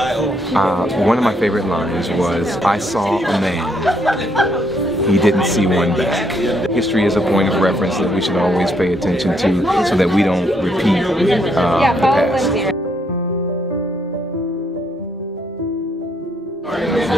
Uh, one of my favorite lines was, I saw a man, he didn't see one back. History is a point of reference that we should always pay attention to so that we don't repeat uh, the past.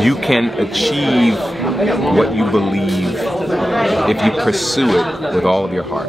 You can achieve what you believe if you pursue it with all of your heart.